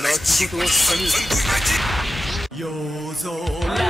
な地獄に。夜空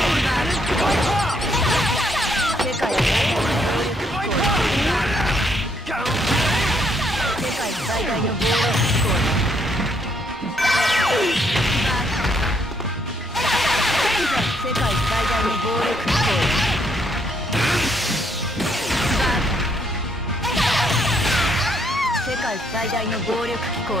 最大の暴力機構よ。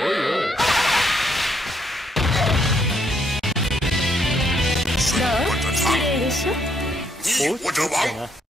おいおい。顺我者昌綺麗でしょ？你我者王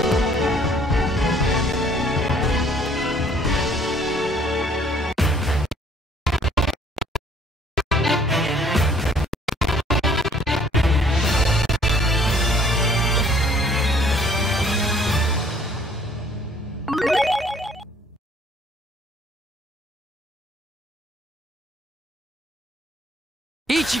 一行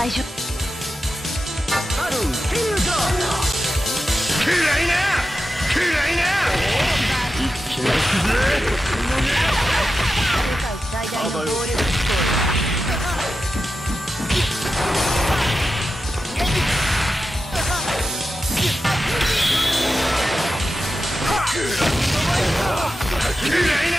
大丈夫。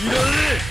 いらねえ。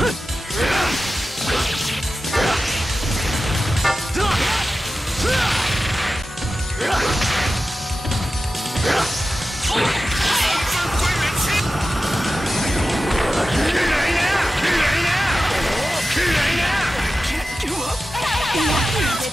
世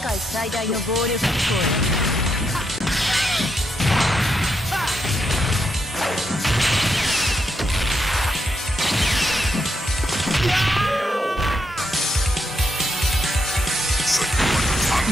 界最大の暴力機構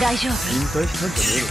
大丈夫。引退したんじゃね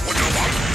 えの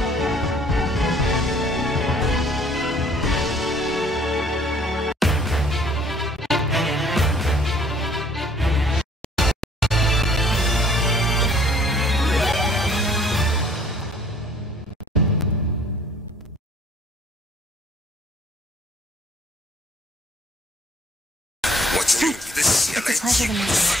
Yes.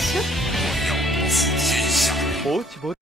しょぼちぼち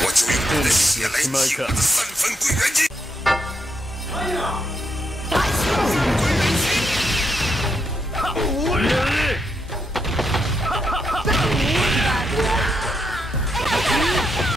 我就用你的血来祭我的三分归元金。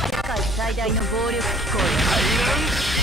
世界最大の暴力機構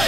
か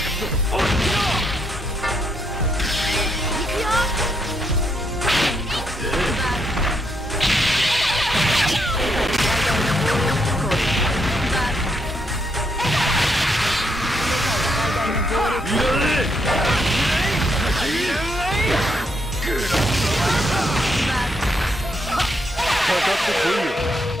かってこいよ。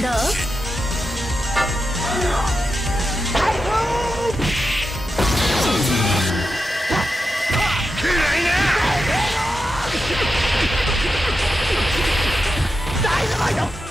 どう？あ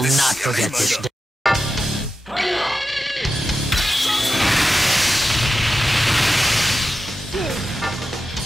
will not forget this day.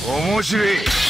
Omoshiroi.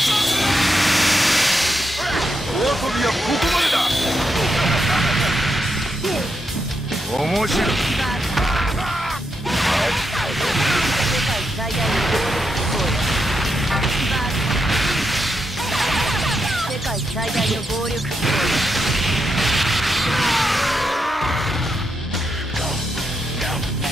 世界最大の暴力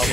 こ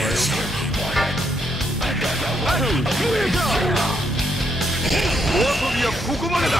こまでだ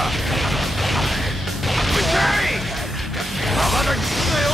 まばたきすんなよ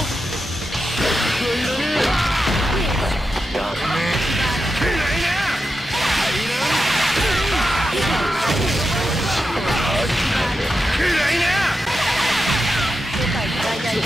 世界最大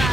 の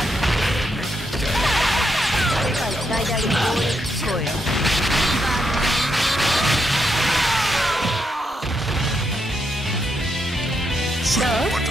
最大の暴力行為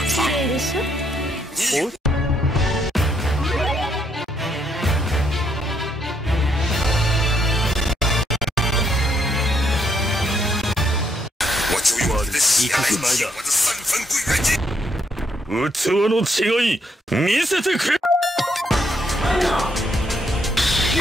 綺麗でしょ器の違い。見せてくれ世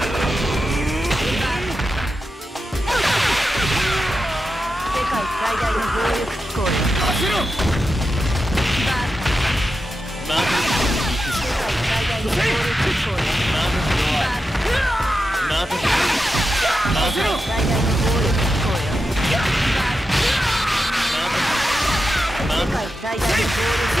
界最大の暴力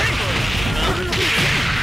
行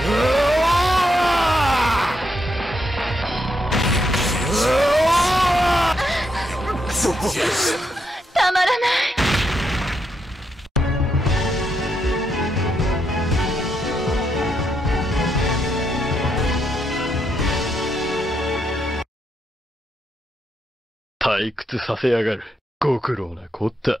退屈させやがる。ご苦労なこった。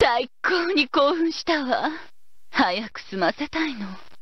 最高に興奮したわ。早く済ませたいの「